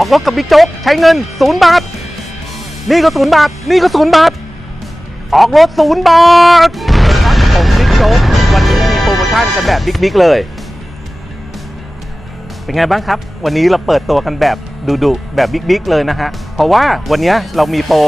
อกรถกับบิ๊กโจ๊กใช้เงินศูนย์บาท นี่ก็ศูนย์บาท นี่ก็ศูนย์บาท ออกรถศูนย์บาทครับผมบิ๊กโจ๊กวันนี้มีโปรโมชั่นกันแบบบิ๊กๆเลย เป็นไงบ้างครับ วันนี้เราเปิดตัวกันแบบดุๆแบบบิ๊กๆเลยนะฮะ เพราะว่าวันนี้เรามีโปร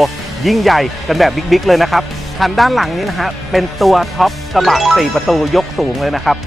ยิ่งใหญ่กันแบบบิ๊กๆเลยนะครับคันด้านหลังนี้นะฮะเป็นตัวท็อปกระบะ4ประตูยกสูงเลยนะครับ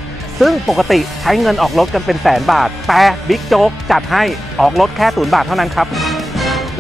ซึ่งปกติใช้เงินออกรถกันเป็นแสนบาท แต่บิ๊กโจ๊กจัดให้ออกรถแค่ศูนย์บาทเท่านั้นครับ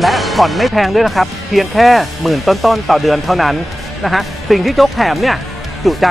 และผ่อนไม่แพงด้วยนะครับ เพียงแค่หมื่นต้นๆ ต่อเดือนเท่านั้นนะฮะสิ่งที่โจ๊กแถมเนี่ยจุใจ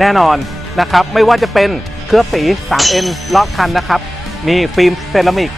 แน่นอนนะครับ ไม่ว่าจะเป็นเคลือบสี 3N รอบคันนะครับ มีฟิล์มเซรามิก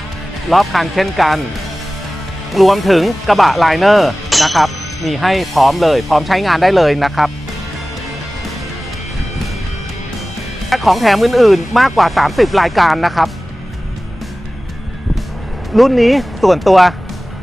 รอบคันเช่นกัน รวมถึงกระบะไลเนอร์นะครับมีให้พร้อมเลย พร้อมใช้งานได้เลยนะครับ และของแถมอื่นๆ มากกว่า 30 รายการนะครับ รุ่นนี้ส่วนตัว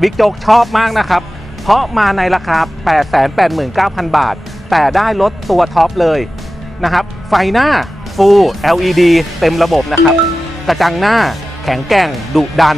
บิ๊กโจ๊กชอบมากนะครับ เพราะมาในราคา 889,000 บาท แต่ได้รถตัวท็อปเลยนะครับ ไฟหน้า Full LED เต็มระบบนะครับ กระจังหน้าแข็งแกร่งดุดัน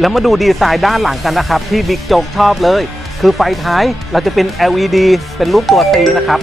แล้วมาดูดีไซน์ด้านหลังกันนะครับ ที่บิ๊กโจ๊กชอบเลย คือไฟท้ายเราจะเป็น LED เป็นรูปตัว T นะครับ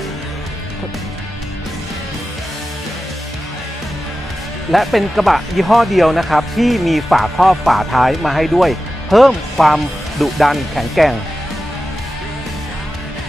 และเป็นกระบะยี่ห้อเดียวนะครับ ที่มีฝาครอบฝาท้ายมาให้ด้วย เพิ่มความดุดันแข็งแกร่ง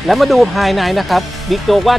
แล้วมาดูภายในนะครับบิ๊กโจ๊กว่า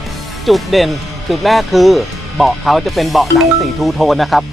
จุดเด่นจุดแรกคือเบาะเขาจะเป็นเบาะหนังสีทูโทนนะครับ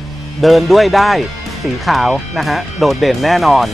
เดินด้วยได้สีขาวนะฮะโดดเด่นแน่นอน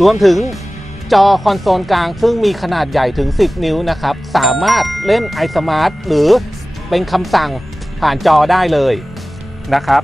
รวมถึงจอคอนโซลกลางซึ่งมีขนาดใหญ่ถึง 10 นิ้วนะครับ สามารถเล่น iSmart หรือเป็นคำสั่งผ่านจอได้เลย นะครับ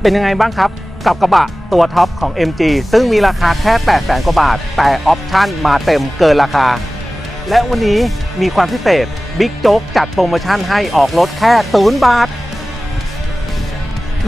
เป็นยังไงบ้างครับกับกระบะตัวท็อปของ MG ซึ่งมีราคาแค่ 8 0 0 0 0 0กว่าบาท แต่ออปชั่นมาเต็มเกินราคา และวันนี้มีความพิเศษบิ๊กโจ๊กจัดโปรโมชั่นให้ออกรถแค่ศูนย์บาท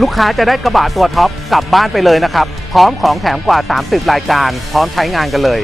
ลูกค้าจะได้กระบะตัวท็อปกลับบ้านไปเลยนะครับ พร้อมของแถมกว่า 30 รายการ พร้อมใช้งานกันเลย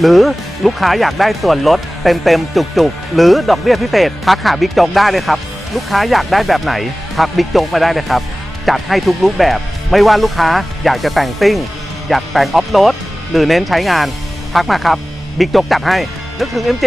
หรือลูกค้าอยากได้ส่วนลดเต็มๆจุกๆ หรือดอกเบี้ยพิเศษทักหาบิ๊กโจ๊กได้เลยครับ ลูกค้าอยากได้แบบไหน ทักบิ๊กโจ๊กมาได้เลยครับ จัดให้ทุกรูปแบบ ไม่ว่าลูกค้าอยากจะแต่งซิ่ง อยากแต่งออฟโรดหรือเน้นใช้งานทักมาครับบิ๊กโจ๊กจัดให้ นึกถึง MG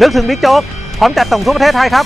นึกถึงบิ๊กโจ๊กพร้อมจัดส่งทั่วประเทศไทยครับ